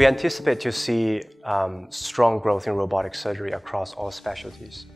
We anticipate to see um, strong growth in robotic surgery across all specialties.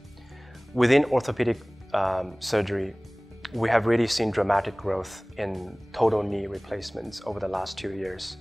Within orthopedic um, surgery, we have really seen dramatic growth in total knee replacements over the last two years,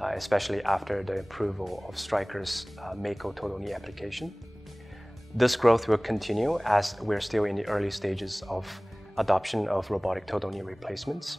uh, especially after the approval of Stryker's uh, Mako total knee application. This growth will continue as we're still in the early stages of adoption of robotic total knee replacements.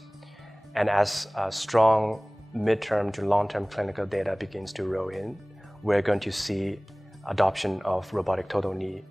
And as uh, strong midterm to long-term clinical data begins to roll in, we're going to see adoption of robotic total knee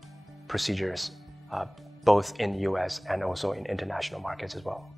procedures, uh, both in U.S. and also in international markets as well.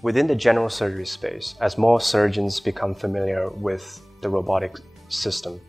Within the general surgery space, as more surgeons become familiar with the robotic system,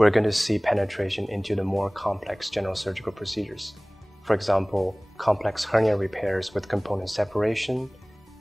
we're going to see penetration into the more complex general surgical procedures. For example, complex hernia repairs with component separation,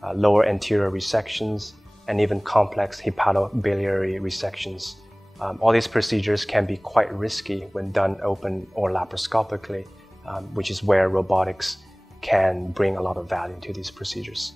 uh, lower anterior resections, and even complex hepatobiliary resections. Um, all these procedures can be quite risky when done open or laparoscopically, um, which is where robotics can bring a lot of value to these procedures.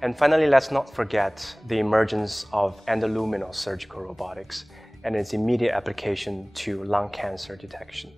And finally, let's not forget the emergence of endoluminal surgical robotics and its immediate application to lung cancer detection.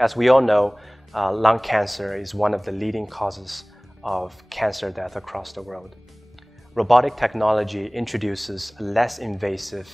As we all know, uh, lung cancer is one of the leading causes of cancer death across the world. Robotic technology introduces a less invasive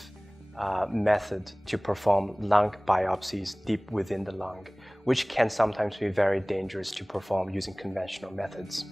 uh, method to perform lung biopsies deep within the lung, which can sometimes be very dangerous to perform using conventional methods.